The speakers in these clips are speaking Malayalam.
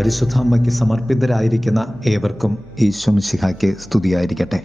പരിശുദ്ധ അമ്മയ്ക്ക് സമർപ്പിതരായിരിക്കുന്ന ഏവർക്കും ഈശ്വം ഈശ്വംശിഹായ്ക്ക് സ്തുതിയായിരിക്കട്ടെ.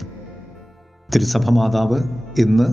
തിരുസഭ മാതാവ് ഇന്ന്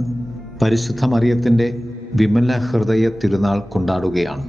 പരിശുദ്ധ മറിയത്തിന്റെ വിമല ഹൃദയ തിരുനാൾ കൊണ്ടാടുകയാണ്.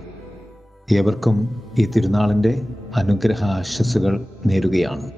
ഏവർക്കും ഈ തിരുനാളിന്റെ അനുഗ്രഹ ആശസ്സുകൾ നേരുകയാണ്.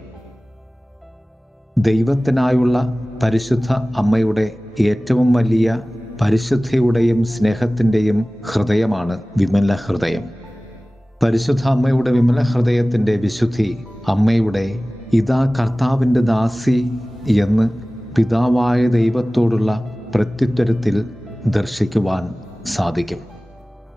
ദൈവത്തിനായുള്ള പരിശുദ്ധ അമ്മയുടെ ഏറ്റവും വലിയ പരിശുദ്ധിയുടെയും സ്നേഹത്തിന്റെയും ഹൃദയമാണ് വിമല ഹൃദയം. പരിശുദ്ധ അമ്മയുടെ വിമല ഹൃദയത്തിന്റെ വിശുദ്ധി അമ്മയുടെ ഇതാ കർത്താവിന്റെ ദാസി എന്ന് പിതാവായ ദൈവത്തോടുള്ള പ്രത്യുത്തരത്തിൽ ദർശിക്കുവാൻ സാധിക്കും.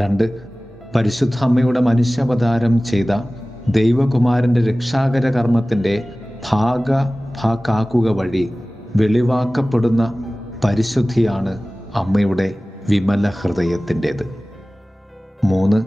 രണ്ട് പരിശുദ്ധ അമ്മയുടെ മനുഷ്യാവതാരം ചെയ്ത ദൈവകുമാരന്റെ രക്ഷാകര കർമ്മത്തിന്റെ ഭാഗ ഭാക്കാക്കുക വഴി വെളിവാക്കപ്പെടുന്ന പരിശുദ്ധിയാണ് അമ്മയുടെ വിമല ഹൃദയത്തിന്റേത്. മൂന്ന്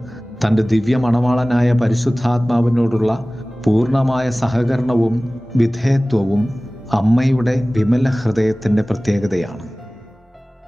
തന്റെ ദിവ്യമണവാളനായ പരിശുദ്ധാത്മാവിനോടുള്ള പൂർണമായ സഹകരണവും വിധേയത്വവും അമ്മയുടെ വിമല ഹൃദയത്തിന്റെ പ്രത്യേകതയാണ്.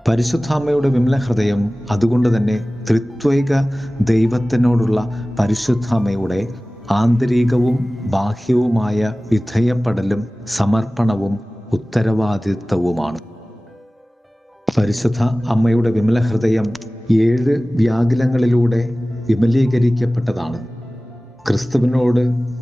പരിശുദ്ധ അമ്മയുടെ വിമല ഹൃദയം അതുകൊണ്ട് തന്നെ ത്രിത്വൈക ദൈവത്തിനോടുള്ള പരിശുദ്ധ അമ്മയുടെ ആന്തരികവും ബാഹ്യവുമായ വിധേയപ്പെടലും സമർപ്പണവും ഉത്തരവാദിത്വവുമാണ്. പരിശുദ്ധ അമ്മയുടെ വിമല ഹൃദയം ഏഴ് വ്യാകുലങ്ങളിലൂടെ വിമലീകരിക്കപ്പെട്ടതാണ്. ക്രിസ്തുവിനോട്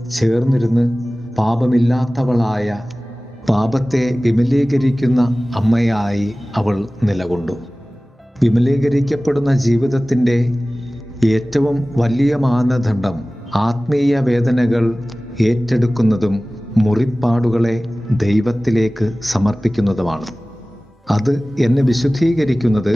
ചേർന്നിരുന്ന് പാപമില്ലാത്തവളായ പാപത്തെ വിമലീകരിക്കുന്ന അമ്മയായി അവൾ നിലകൊണ്ടു. വിമലീകരിക്കപ്പെടുന്ന ജീവിതത്തിന്റെ ഏറ്റവും വലിയ മാനദണ്ഡം ആത്മീയ വേദനകൾ ഏറ്റെടുക്കുന്നതും മുറിപ്പാടുകളെ ദൈവത്തിലേക്ക് സമർപ്പിക്കുന്നതുമാണ്. അത് എന്നെ വിശുദ്ധീകരിക്കുന്നത്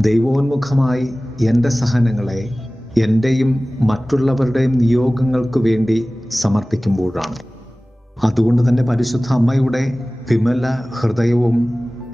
ദൈവോന്മുഖമായി എന്റെ സഹനങ്ങളെ എന്റെയും മറ്റുള്ളവരുടെയും നിയോഗങ്ങൾക്ക് വേണ്ടി സമർപ്പിക്കുമ്പോഴാണ്. അതുകൊണ്ട് തന്നെ പരിശുദ്ധ അമ്മയുടെ വിമല ഹൃദയവും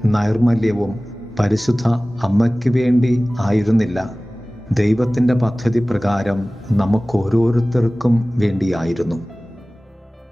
നൈർമല്യവും പരിശുദ്ധ അമ്മയ്ക്ക് വേണ്ടി ആയിരുന്നില്ല. ദൈവത്തിന്റെ പദ്ധതി പ്രകാരം നമുക്ക് ഓരോരുത്തർക്കും വേണ്ടിയായിരുന്നു.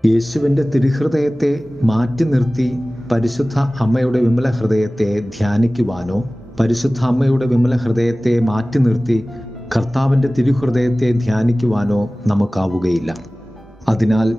യേശുവിന്റെ തിരുഹൃദയത്തെ മാറ്റി നിർത്തി പരിശുദ്ധ അമ്മയുടെ വിമല ഹൃദയത്തെ ധ്യാനിക്കുവാനോ പരിശുദ്ധ അമ്മയുടെ വിമല ഹൃദയത്തെ മാറ്റി നിർത്തി കർത്താവിന്റെ തിരുഹൃദയത്തെ ധ്യാനിക്കുവാനോ നമുക്കാവുകയില്ല. അതിനാൽ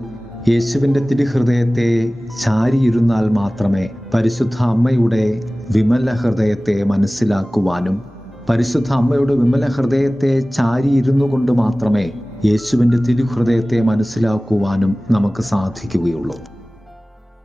യേശുവിന്റെ തിരുഹൃദയത്തെ ചാരിയിരുന്നാൽ മാത്രമേ പരിശുദ്ധ അമ്മയുടെ വിമല ഹൃദയത്തെ മനസ്സിലാക്കുവാനും പരിശുദ്ധ അമ്മയുടെ വിമല ഹൃദയത്തെ ചാരിയിരുന്നു കൊണ്ട് മാത്രമേ യേശുവിന്റെ തിരുഹൃദയത്തെ മനസ്സിലാക്കുവാനും നമുക്ക് സാധിക്കുകയുള്ളൂ.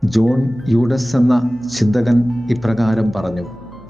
ജോൺ യൂഡസ് എന്ന ചിന്തകൻ ഇപ്രകാരം പറഞ്ഞു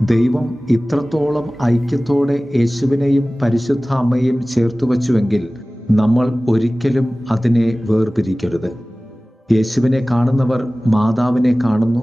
ദൈവം ഇത്രത്തോളം ഐക്യത്തോടെ യേശുവിനെയും പരിശുദ്ധ അമ്മയെയും ചേർത്തു വച്ചുവെങ്കിൽ നമ്മൾ ഒരിക്കലും അതിനെ വേർപിരിക്കരുത്. യേശുവിനെ കാണുന്നവർ മാതാവിനെ കാണുന്നു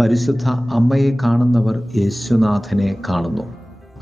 പരിശുദ്ധ അമ്മയെ കാണുന്നവർ യേശുനാഥനെ കാണുന്നു.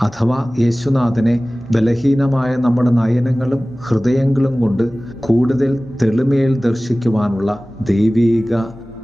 അഥവാ യേശുനാഥനെ ബലഹീനമായ നമ്മുടെ നയനങ്ങളും ഹൃദയങ്ങളും കൊണ്ട് കൂടുതൽ തെളിമയിൽ ദർശിക്കുവാനുള്ള ദൈവീക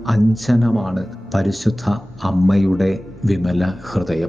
അഞ്ജനമാണ് പരിശുദ്ധ അമ്മയുടെ വിമല ഹൃദയം.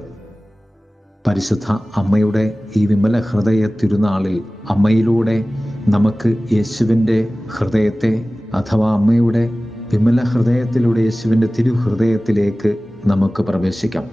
പരിശുദ്ധ അമ്മയുടെ ഈ വിമല ഹൃദയ തിരുനാളിൽ അമ്മയിലൂടെ നമുക്ക് യേശുവിന്റെ ഹൃദയത്തെ അഥവാ അമ്മയുടെ വിമല ഹൃദയത്തിലൂടെ യേശുവിന്റെ തിരുഹൃദയത്തിലേക്ക് നമുക്ക് പ്രവേശിക്കാം.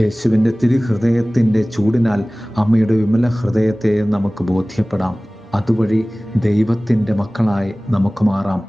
യേശുവിന്റെ തിരുഹൃദയത്തിന്റെ ചൂടിനാൽ അമ്മയുടെ വിമല ഹൃദയത്തെ നമുക്ക് ബോധ്യപ്പെടാം. അതുവഴി ദൈവത്തിന്റെ മക്കളായി നമുക്ക് മാറാം.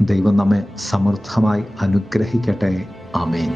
ദൈവം നമ്മെ സമൃദ്ധമായി അനുഗ്രഹിക്കട്ടെ. ആമേൻ.